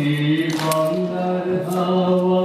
বলো বাংলার হাওয়া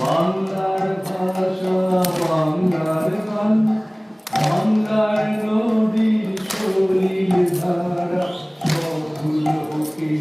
বাংলার ভাষা বাংলার গান বাংলার নদীর সলিল ধারা সবুল ওকে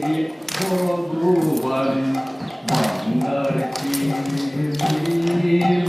ভগবান বাংলার দেহের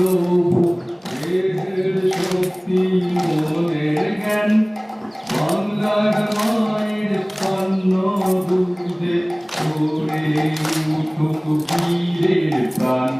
করে উঠুক বীরের প্রাণ।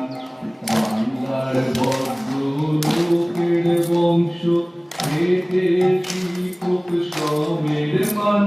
বাংলার বদ্ধ লোকের বংশ পেটে শিক্ষক শ্রমের মান।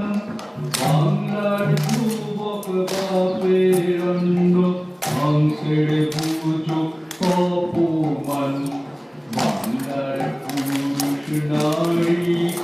পুরুষ নারী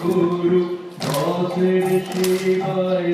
করু দশের সেবায়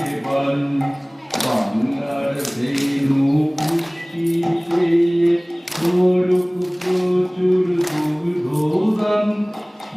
প্রেমের বান বাংলার ধেনু পুষ্টি পেয়ে করুক প্রচুর দুর্গোদান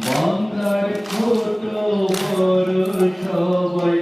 বাংলার ছোট বড় সবাই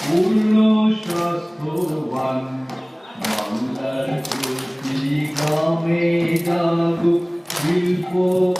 পূর্ণ স্বাস্থ্যবান। বাংলার প্রতি গ্রামে জাগুক শিল্প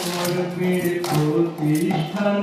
কর্মের প্রতিষ্ঠান।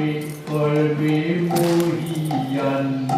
করবে করবে মহিয়ান।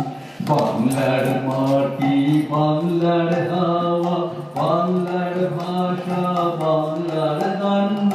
বাংলার মাটি, বাংলার হাওয়া, বাংলার ভাষা, বাংলার গান,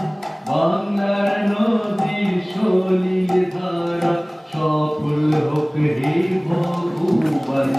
বাংলার নদীর সলিল ধারা, সফল হোক হে ভগবান।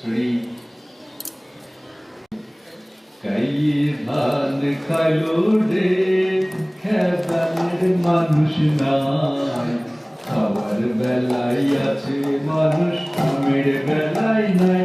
শ্রী ধান খাইলো রে। খেতানের মানুষ নাই খাওয়ার বেলায় আছে মানুষ কামের বেলায় নাই।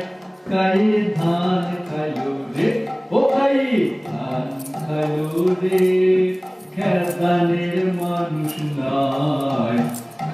কাই ধান খাইলো রে? ও কাই ধান খাইলো রে। খেতানের মানুষ নাই।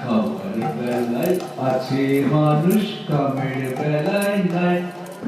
খাওয়ার বেলায় আছে মানুষ কামের বেলায় নাই।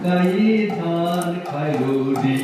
কাই ধান খাইলো রে?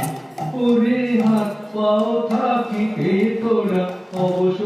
ওরে হাত পাও থাকিতে তোরা অবশ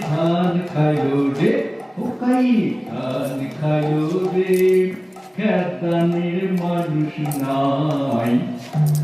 ধান খাইলো রে। ও কাই ধান খাইলো রে। খেতানের মানুষ নাই।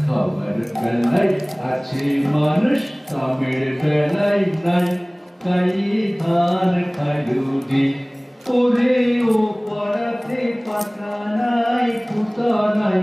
খাবার বেলায় আছে মানুষ কামের বেলায় নাই। কাই ধান খাইলো রে। ওরে ও পড়াতে পাতা নাই, পুতা নাই।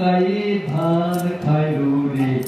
가까이 반 가요리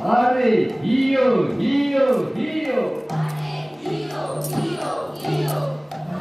아래 이요 이요 이요 아래 이요 이요 이요 아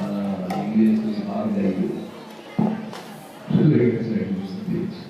인도에서 마음대로 플레이가 잘 무슨 데지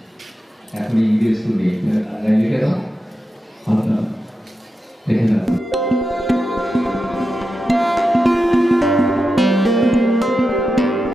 약간 인도에서 메이트 안 알리게라 맞다